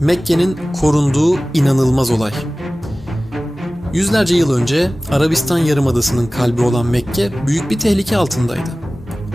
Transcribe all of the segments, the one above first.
Mekke'nin korunduğu inanılmaz olay. Yüzlerce yıl önce Arabistan Yarımadası'nın kalbi olan Mekke büyük bir tehlike altındaydı.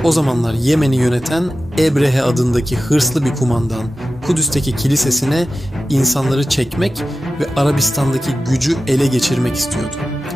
O zamanlar Yemen'i yöneten Ebrehe adındaki hırslı bir kumandan Kudüs'teki kilisesine insanları çekmek ve Arabistan'daki gücü ele geçirmek istiyordu.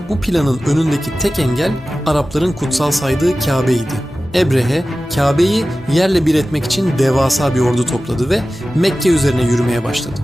Bu planın önündeki tek engel Arapların kutsal saydığı Kabe'ydi. Ebrehe, Kabe'yi yerle bir etmek için devasa bir ordu topladı ve Mekke üzerine yürümeye başladı.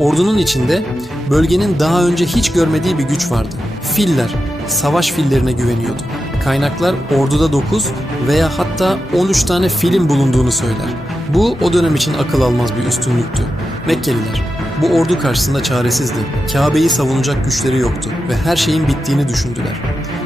Ordunun içinde bölgenin daha önce hiç görmediği bir güç vardı. Filler, savaş fillerine güveniyordu. Kaynaklar orduda 9 veya hatta 13 tane filin bulunduğunu söyler. Bu o dönem için akıl almaz bir üstünlüktü. Mekkeliler bu ordu karşısında çaresizdi. Kabe'yi savunacak güçleri yoktu ve her şeyin bittiğini düşündüler.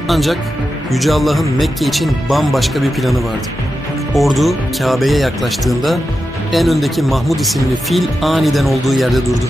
Ancak Yüce Allah'ın Mekke için bambaşka bir planı vardı. Ordu Kabe'ye yaklaştığında en öndeki Mahmud isimli fil aniden olduğu yerde durdu.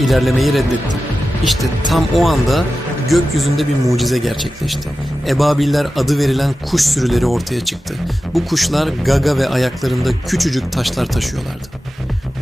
İlerlemeyi reddetti. İşte tam o anda gökyüzünde bir mucize gerçekleşti. Ebabiller adı verilen kuş sürüleri ortaya çıktı. Bu kuşlar gaga ve ayaklarında küçücük taşlar taşıyorlardı.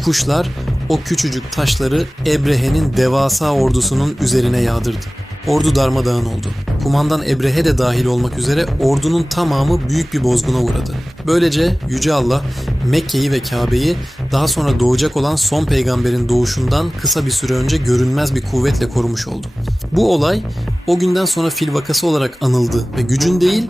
Kuşlar o küçücük taşları Ebrehe'nin devasa ordusunun üzerine yağdırdı. Ordu darmadağın oldu. Kumandan Ebrehe de dahil olmak üzere ordunun tamamı büyük bir bozguna uğradı. Böylece Yüce Allah Mekke'yi ve Kabe'yi daha sonra doğacak olan son peygamberin doğuşundan kısa bir süre önce görünmez bir kuvvetle korumuş oldu. Bu olay o günden sonra fil vakası olarak anıldı ve gücün değil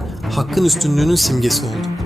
hakkın üstünlüğünün simgesi oldu.